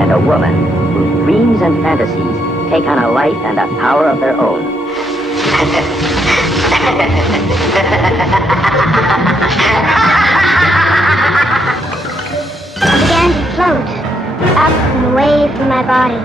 And a woman whose dreams and fantasies take on a life and a power of their own. I began to float up and away from my body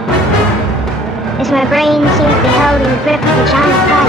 as my brain seemed to be held in the grip of a giant body.